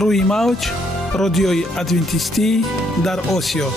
روی موج رادیوی ادوینتیستی در آسیا.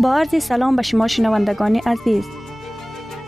با عرض سلام به شما شنوندگان عزیز.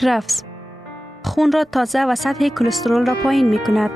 کرفس خون را تازه و سطح کلسترول را پایین می کند.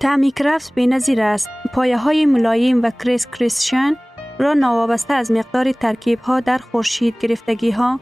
تعمی کرفس به نظیر است. پایه های ملایم و کریس کریسشن را نوابسته از مقدار ترکیب ها در خورشید گرفتگی ها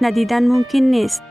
ندیدن ممکن نیست.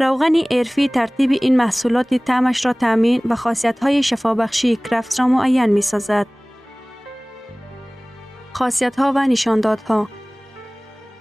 روغن ارفی ترتیب این محصولات تعمش را تامین و خاصیت های شفابخشی کرفس را معین می سازد. خاصیت ها و نشاندادها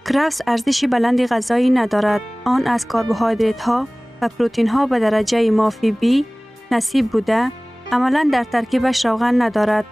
کرفس ارزش بلند غذایی ندارد. آن از کربوهیدرات ها و پروتین ها به درجه مافی بی نصیب بوده عملا در ترکیبش روغن ندارد.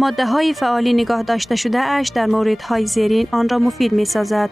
ماده های فعالی نگاه داشته شده اش در مورد های زیرین آن را مفید می سازد.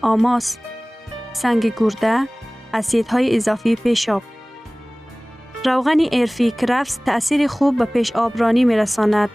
آماس، سنگ گرده، اسیدهای اضافی پیشاب. روغن ارفی کرفس تأثیر خوب به پیش آبرانی می رساند.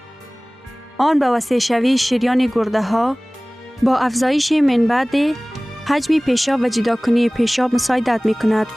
آن به وسیع شوی شریان گرده ها با افزایش منبعد حجم پیشاب و جداکنی پیشاب مساعدت می کند.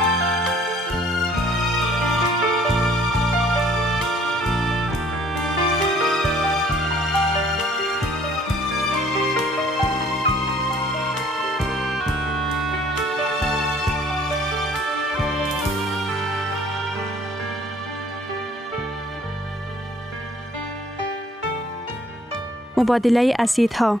مبادله اسیدها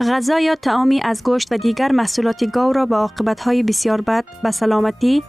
غذا یا تعامی از گوشت و دیگر محصولات گاو را با های بسیار بد به سلامتی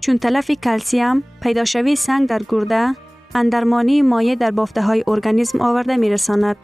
چون تلف کلسیم، پیداشوی سنگ در گرده، اندرمانی مایع در بافته های ارگانیسم آورده می رساند.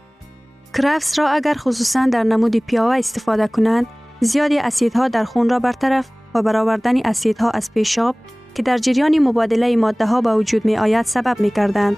کرفس را اگر خصوصا در نمود پیاوه استفاده کنند، زیادی اسیدها در خون را برطرف و برآوردن اسیدها از پیشاب که در جریان مبادله ماده ها به وجود می آید سبب می کردند.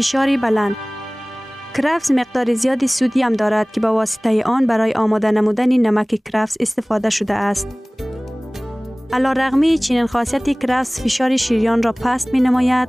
فشاری بلند کرفس مقدار زیادی سودیم دارد که با واسطه آن برای آماده نمودن نمک کرفس استفاده شده است. علا رغمی چنین خاصیت کرفس فشار شیریان را پست می نماید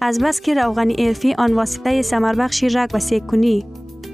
از بس که روغن ارفی آن واسطه سمربخشی رگ و سیکونی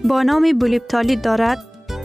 با نام بولیپتالیت دارد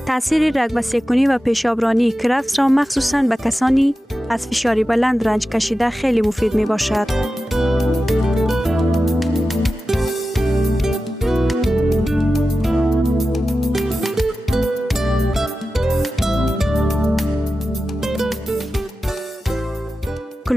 تاثیر رگ و سیکونی و پیشابرانی کرفس را مخصوصا به کسانی از فشاری بلند رنج کشیده خیلی مفید می باشد.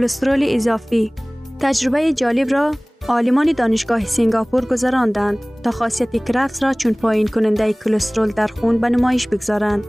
کلسترول اضافی تجربه جالب را عالمان دانشگاه سنگاپور گذراندند تا خاصیت کرفس را چون پایین کننده کلسترول در خون به نمایش بگذارند.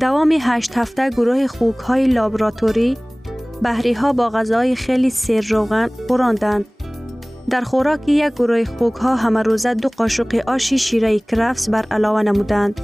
دوام هشت هفته گروه خوک های لابراتوری بحری ها با غذای خیلی سر روغن خوراندند. در خوراک یک گروه خوک ها همه روزه دو قاشق آشی شیره کرفس بر علاوه نمودند.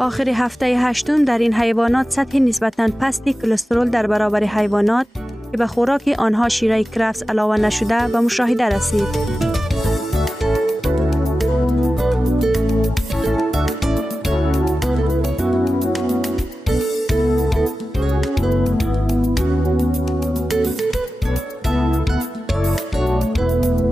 آخر هفته هشتم در این حیوانات سطح نسبتاً پستی کلسترول در برابر حیوانات که به خوراک آنها شیره کرفس علاوه نشده به مشاهده رسید.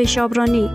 پیشابرانی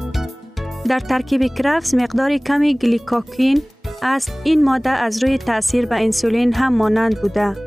در ترکیب کرفس مقدار کمی گلیکوکین است. این ماده از روی تاثیر به انسولین هم مانند بوده.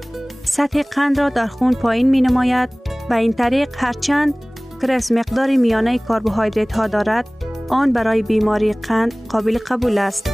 سطح قند را در خون پایین می نماید به این طریق هرچند کرفس مقدار میانه کربوهیدرات ها دارد آن برای بیماری قند قابل قبول است.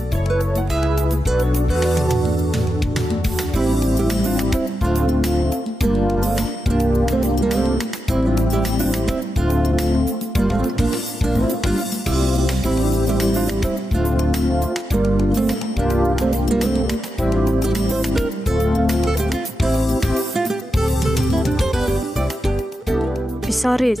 بیساریز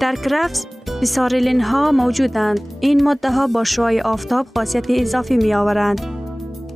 در کرفس بیساریلین ها موجودند. این ماده ها با شعای آفتاب خاصیت اضافی می آورند.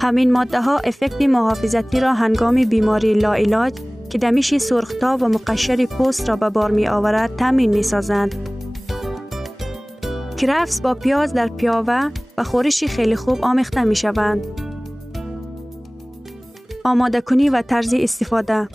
همین ماده ها افکت محافظتی را هنگام بیماری لاعلاج که دمیش سرختاب و مقشر پوست را به بار می آورد تامین می سازند. کرفس با پیاز در پیاوه و خورشی خیلی خوب آمیخته می شوند. آماده کنی و طرز استفاده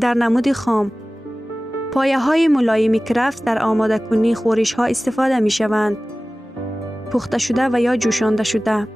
در نمود خام پایه های ملایم کرفس در آماده کنی خورش ها استفاده می شوند. پخته شده و یا جوشانده شده.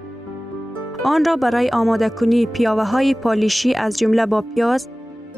آن را برای آماده کنی پیاوه های پالیشی از جمله با پیاز،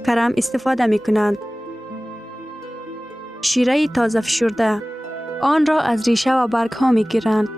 کرم استفاده می کنند. شیره تازه فشرده آن را از ریشه و برگ ها می گیرند.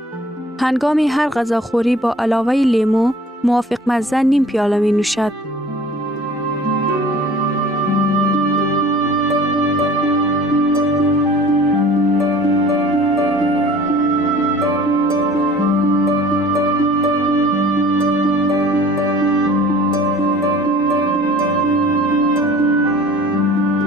هنگام هر غذاخوری با علاوه لیمو موافق مزه نیم پیاله می نوشد.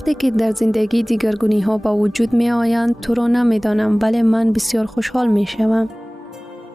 وقتی که در زندگی دیگرگونی ها با وجود می آیند تو را نمی دانم ولی من بسیار خوشحال می شوم.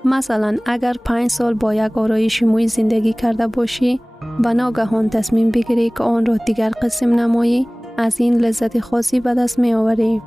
مثلا اگر پنج سال با یک آرایش موی زندگی کرده باشی و ناگهان تصمیم بگیری که آن را دیگر قسم نمایی از این لذت خاصی به دست می آوری.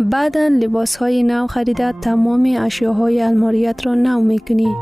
بعدا لباس های نو خریده تمام اشیاهای الماریت را نو می کنی.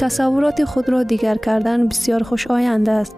تصورات خود را دیگر کردن بسیار خوش آینده است.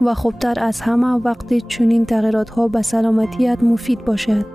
و خوبتر از همه وقتی چنین تغییرات ها به سلامتیت مفید باشد.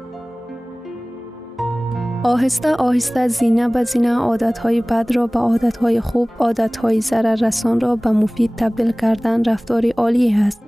آهسته آهسته زینه به زینه عادت های بد را به عادت های خوب، عادت های ضرر رسان را به مفید تبدیل کردن رفتاری عالی است.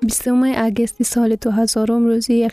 20 اگست سال 2000 روزی یک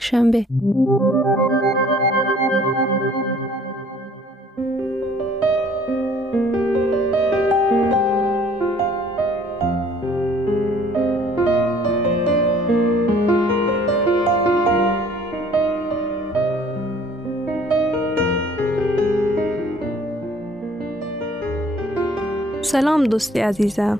دوستی عزیزم.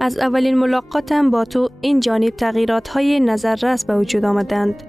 از اولین ملاقاتم با تو این جانب تغییرات های نظررس به وجود آمدند.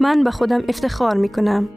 من به خودم افتخار می کنم.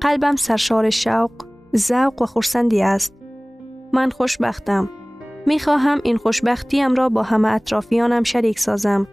قلبم سرشار شوق، ذوق و خورسندی است. من خوشبختم. می خواهم این خوشبختیم را با همه اطرافیانم شریک سازم.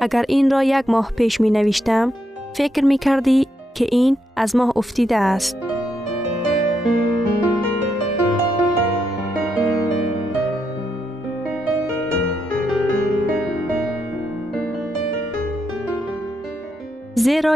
اگر این را یک ماه پیش می نوشتم، فکر می کردی که این از ماه افتیده است.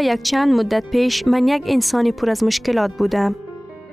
یک چند مدت پیش من یک انسانی پر از مشکلات بودم.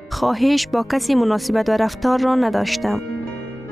خواهش با کسی مناسبت و رفتار را نداشتم.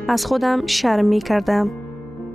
از خودم شرم می کردم.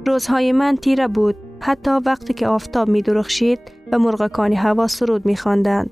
روزهای من تیره بود حتی وقتی که آفتاب می درخشید و مرغکانی هوا سرود می خواندند.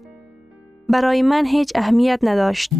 برای من هیچ اهمیت نداشت.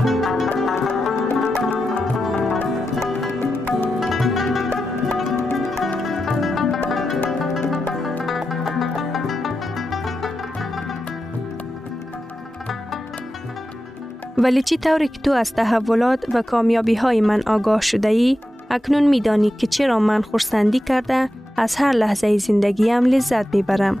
ولی چی طوری که تو از تحولات و کامیابی های من آگاه شده ای، اکنون میدانی که چرا من خورسندی کرده از هر لحظه زندگیم لذت می‌برم.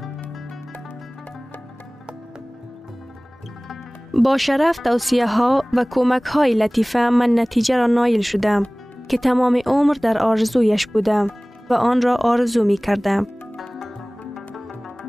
با شرف توصیه ها و کمک های لطیفه من نتیجه را نایل شدم که تمام عمر در آرزویش بودم و آن را آرزو می کردم.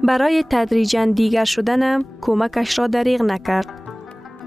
برای تدریجا دیگر شدنم کمکش را دریغ نکرد.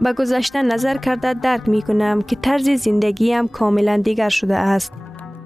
به گذشته نظر کرده درک می کنم که طرز زندگیم کاملا دیگر شده است.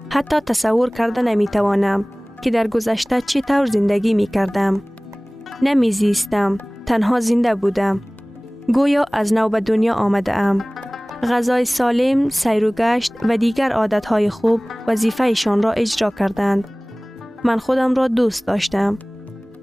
حتی تصور کرده نمی توانم که در گذشته چی طور زندگی می کردم. نمی زیستم. تنها زنده بودم. گویا از نو به دنیا آمده ام. غذای سالم، سیر و گشت و دیگر عادتهای خوب وظیفهشان را اجرا کردند. من خودم را دوست داشتم.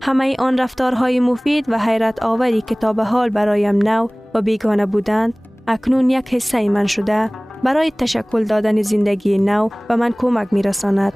همه آن رفتارهای مفید و حیرت آوری که تا به حال برایم نو و بیگانه بودند اکنون یک حصه من شده برای تشکل دادن زندگی نو و من کمک می رساند.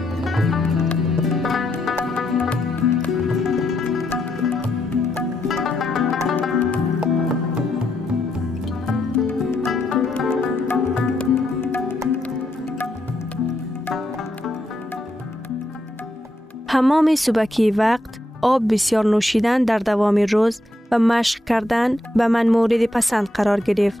تمام صبحی وقت آب بسیار نوشیدن در دوام روز و مشق کردن به من مورد پسند قرار گرفت.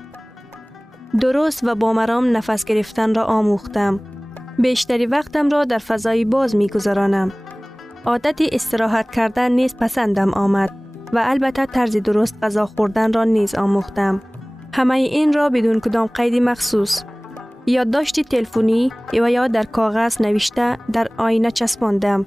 درست و با مرام نفس گرفتن را آموختم. بیشتری وقتم را در فضای باز می گذرانم. عادت استراحت کردن نیز پسندم آمد و البته طرز درست غذا خوردن را نیز آموختم. همه این را بدون کدام قید مخصوص یادداشت تلفنی و یا در کاغذ نوشته در آینه چسباندم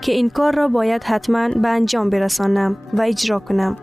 که این کار را باید حتما به انجام برسانم و اجرا کنم.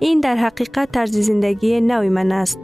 این در حقیقت طرز زندگی نوی من است.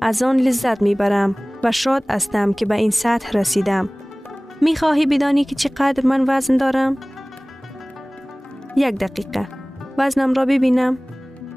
از آن لذت می‌برم و شاد هستم که به این سطح رسیدم. می خواهی بدانی که چقدر من وزن دارم؟ یک دقیقه. وزنم را ببینم.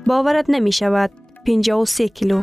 باورت نمی شود. 53 کیلو.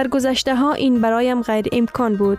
در گذشته ها این برایم غیر امکان بود.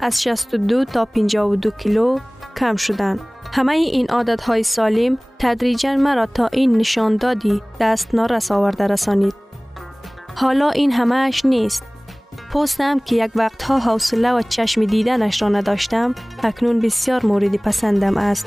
از 62 تا 52 کیلو کم شدن. همه این عادت های سالم تدریجا مرا تا این نشان دادی دست نارس آورده رسانید. حالا این همه اش نیست. پستم که یک وقتها حوصله و چشم دیدنش را نداشتم اکنون بسیار مورد پسندم است.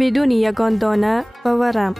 بدون یگان دانه و ورم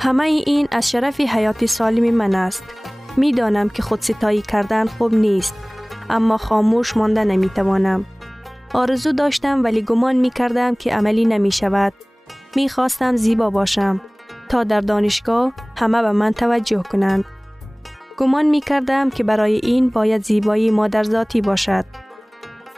همه این از شرف حیات سالم من است. می دانم که خود ستایی کردن خوب نیست. اما خاموش مانده نمی توانم. آرزو داشتم ولی گمان می کردم که عملی نمی شود. می خواستم زیبا باشم تا در دانشگاه همه به من توجه کنند. گمان می کردم که برای این باید زیبایی مادر ذاتی باشد.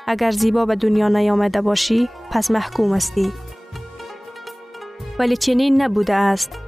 اگر زیبا به دنیا نیامده باشی پس محکوم استی. ولی چنین نبوده است.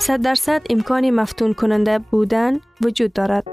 صد درصد امکان مفتون کننده بودن وجود دارد.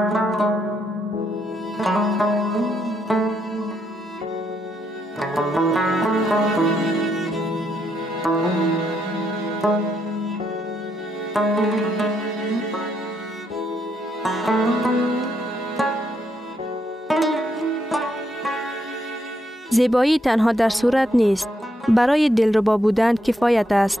زیبایی تنها در صورت نیست. برای دلربا بودن کفایت است.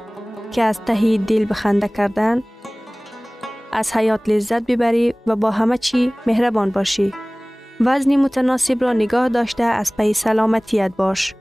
که از تهی دل بخنده کردن از حیات لذت ببری و با همه چی مهربان باشی. وزنی متناسب را نگاه داشته از پی سلامتیت باش.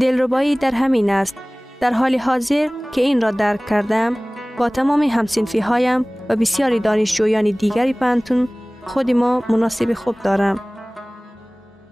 دلربایی در همین است. در حال حاضر که این را درک کردم با تمام همسنفی هایم و بسیاری دانشجویان دیگری پنتون خود ما مناسب خوب دارم.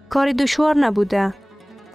کار دشوار نبوده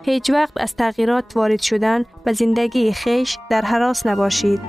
هیچ وقت از تغییرات وارد شدن به زندگی خیش در حراس نباشید.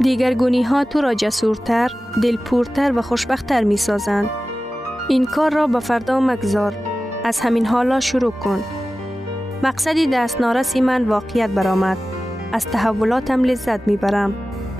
دیگرگونی ها تو را جسورتر، دلپورتر و خوشبختتر می سازند. این کار را به فردا مگذار. از همین حالا شروع کن. مقصدی دست نارسی من واقعیت برآمد. از تحولاتم لذت می برم.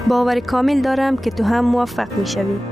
باور کامل دارم که تو هم موفق می شوی.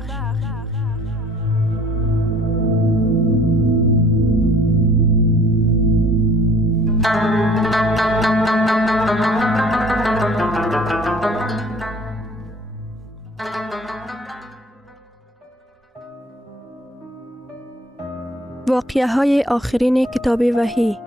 واقعه های آخرین کتاب وحی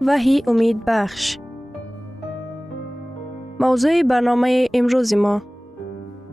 وحی امید بخش موضوع برنامه امروز ما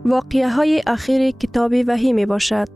واقعه های اخیر کتاب وحی می باشد.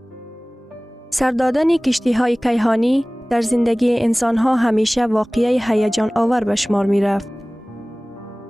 سردادن کشتی های کیهانی در زندگی انسان ها همیشه واقعه هیجان آور به شمار می رفت.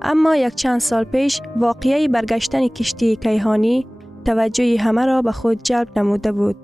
اما یک چند سال پیش واقعه برگشتن کشتی کیهانی توجه همه را به خود جلب نموده بود.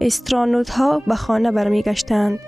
استرانوت ها به خانه برمیگشتند.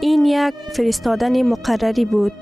این یک فرستادن مقرری بود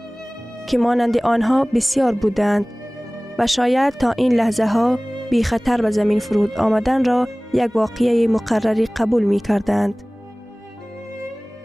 که مانند آنها بسیار بودند و شاید تا این لحظه ها بی خطر به زمین فرود آمدن را یک واقعه مقرری قبول می کردند.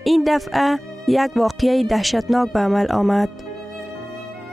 این دفعه یک واقعه دهشتناک به عمل آمد.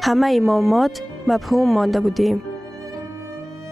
همه امامات مبهوم مانده بودیم.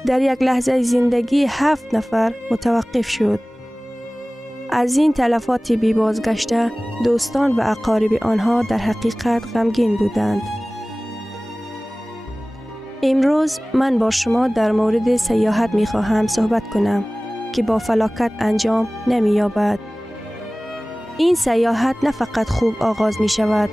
در یک لحظه زندگی هفت نفر متوقف شد. از این تلفات بی بازگشته دوستان و اقارب آنها در حقیقت غمگین بودند. امروز من با شما در مورد سیاحت می خواهم صحبت کنم که با فلاکت انجام نمی یابد. این سیاحت نه فقط خوب آغاز می شود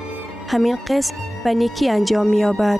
همین قسم به نیکی انجام می یابد.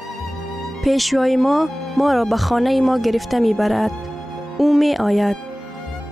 پیشوای ما ما را به خانه ما گرفته می برد. او می آید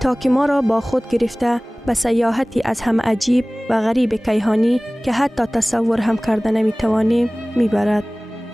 تا که ما را با خود گرفته به سیاحتی از هم عجیب و غریب کیهانی که حتی تصور هم کرده نمی توانیم می برد.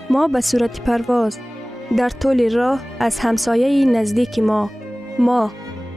ما به صورت پرواز در طول راه از همسایه نزدیک ما ما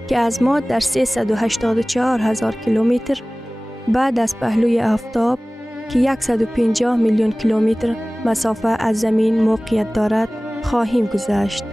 که از ما در 384 هزار کیلومتر بعد از پهلوی آفتاب که 150 میلیون کیلومتر مسافه از زمین موقعیت دارد خواهیم گذشت.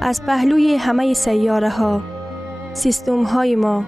از پهلوی همه سیاره ها، سیستم های ما،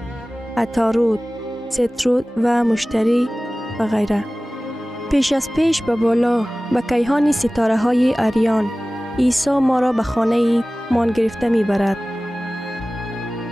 اتارود، سترود و مشتری و غیره. پیش از پیش به بالا به کیهان ستاره های اریان عیسی ما را به خانه مان گرفته می برد.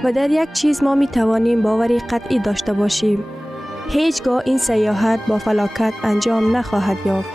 و در یک چیز ما می توانیم باوری قطعی داشته باشیم. هیچگاه این سیاحت با فلاکت انجام نخواهد یافت.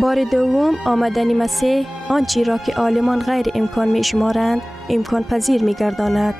بار دوم آمدن مسیح آنچی را که عالمان غیر امکان می شمارند امکان پذیر می گرداند.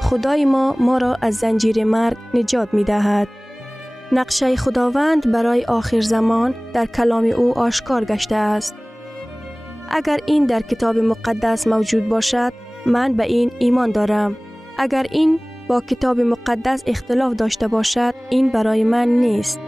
خدای ما ما را از زنجیر مرگ نجات می دهد. نقشه خداوند برای آخر زمان در کلام او آشکار گشته است. اگر این در کتاب مقدس موجود باشد، من به این ایمان دارم. اگر این با کتاب مقدس اختلاف داشته باشد، این برای من نیست.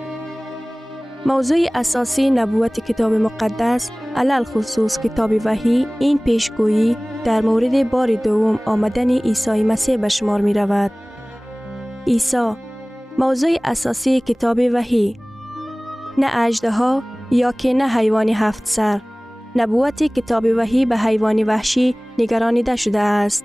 موضوع اساسی نبوت کتاب مقدس علل خصوص کتاب وحی این پیشگویی در مورد بار دوم آمدن عیسی مسیح به شمار می رود. عیسی موضوع اساسی کتاب وحی نه اجده ها یا که نه حیوان هفت سر نبوت کتاب وحی به حیوان وحشی نگرانیده شده است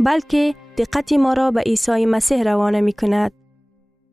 بلکه دقت ما را به عیسی مسیح روانه می کند.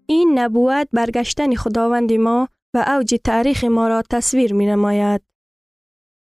این نبوت برگشتن خداوند ما و اوج تاریخ ما را تصویر می نماید.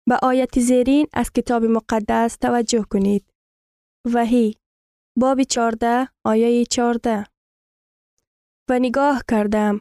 به آیت زیرین از کتاب مقدس توجه کنید. وحی باب 14 آیه 14 و نگاه کردم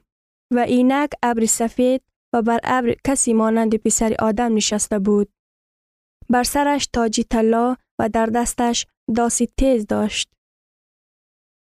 و اینک ابر سفید و بر ابر کسی مانند پسر آدم نشسته بود. بر سرش تاجی طلا و در دستش داسی تیز داشت.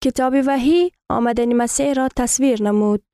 کتاب وحی آمدن مسیح را تصویر نمود.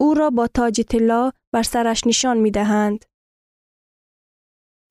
او را با تاج طلا بر سرش نشان می دهند.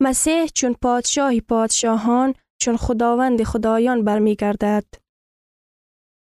مسیح چون پادشاهی پادشاهان چون خداوند خدایان برمیگردد.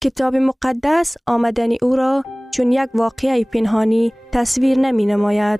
کتاب مقدس آمدن او را چون یک واقعه پنهانی تصویر نمی نماید.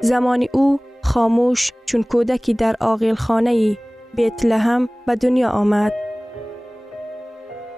زمان او خاموش چون کودکی در آقیل خانه بیت لحم به دنیا آمد.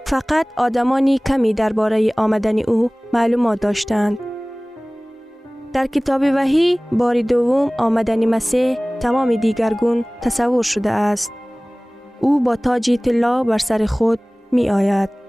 فقط آدمانی کمی درباره آمدن او معلومات داشتند. در کتاب وحی بار دوم آمدن مسیح تمام دیگرگون تصور شده است. او با تاج طلا بر سر خود می آید.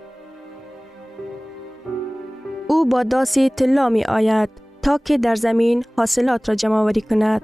او با داسی طلا می آید تا که در زمین حاصلات را جمع کند.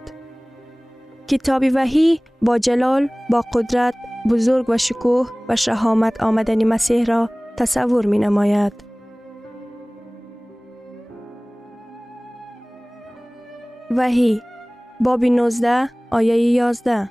کتاب وحی با جلال، با قدرت، بزرگ و شکوه و شهامت آمدن مسیح را تصور می نماید. وحی باب 19 آیه 11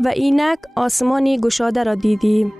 و اینک آسمانی گشاده را دیدیم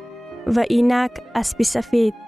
و اینک اسبی سفید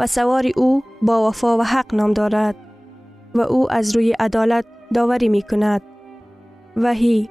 و سوار او با وفا و حق نام دارد و او از روی عدالت داوری می کند. وحی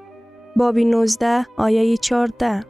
باب 19 آیه 14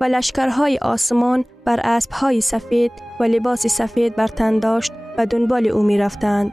و لشکرهای آسمان بر اسبهای سفید و لباس سفید بر تن داشت و دنبال او می رفتند.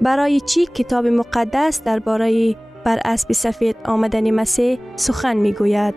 برای چی کتاب مقدس درباره بر اسب سفید آمدن مسیح سخن می گوید؟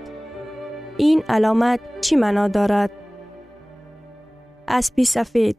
این علامت چی معنا دارد؟ اسبی سفید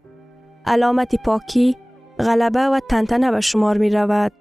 علامت پاکی، غلبه و تنتنه به شمار می رود.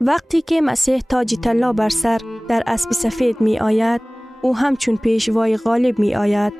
وقتی که مسیح تاج طلا بر سر در اسب سفید می آید، او همچون پیشوای غالب می آید.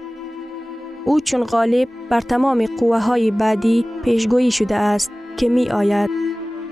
او چون غالب بر تمام قوه های بعدی پیشگویی شده است که می آید.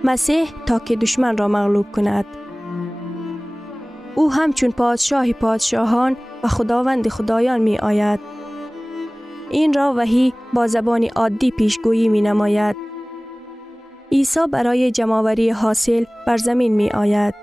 مسیح تا که دشمن را مغلوب کند. او همچون پادشاه پادشاهان و خداوند خدایان می آید. این را وحی با زبان عادی پیشگویی می نماید. عیسی برای جمعوری حاصل بر زمین می آید.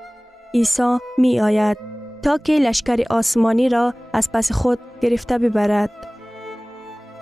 عیسی می آید تا که لشکر آسمانی را از پس خود گرفته ببرد.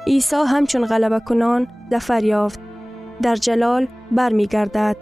عیسی همچون غلبه کنان زفر یافت. در جلال برمی گردد.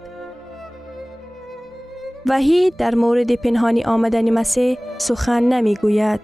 وحی در مورد پنهانی آمدن مسیح سخن نمی گوید.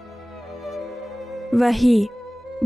وحی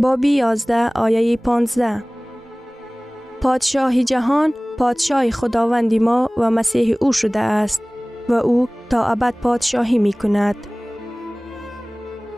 بابی 11 آیه 15 پادشاه جهان پادشاه خداوندی ما و مسیح او شده است و او تا ابد پادشاهی می کند.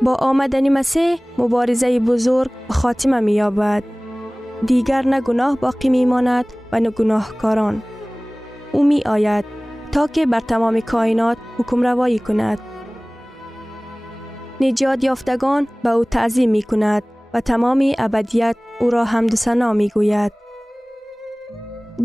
با آمدن مسیح مبارزه بزرگ خاتمه می یابد. دیگر نه گناه باقی می ماند و نه گناهکاران. او می آید تا که بر تمام کائنات حکم روایی کند. نجات یافتگان به او تعظیم می کند و تمام ابدیت او را حمد و ثنا می گوید.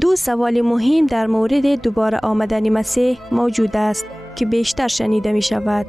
دو سوال مهم در مورد دوباره آمدن مسیح موجود است که بیشتر شنیده می شود.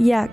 یک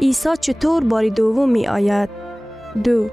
عیسی چطور بار دوم می آید؟ دو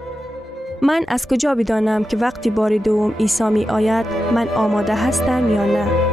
من از کجا بدانم که وقتی بار دوم عیسی می آید من آماده هستم یا نه؟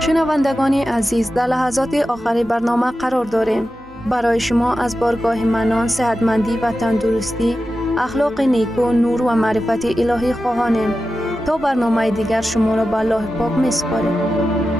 شنوندگان عزیز در لحظات آخری برنامه قرار داریم. برای شما از بارگاه منان، صحتمندی و تندرستی، اخلاق نیکو، نور و معرفت الهی خواهانیم. تا برنامه دیگر شما را به الله پاک می سپاریم.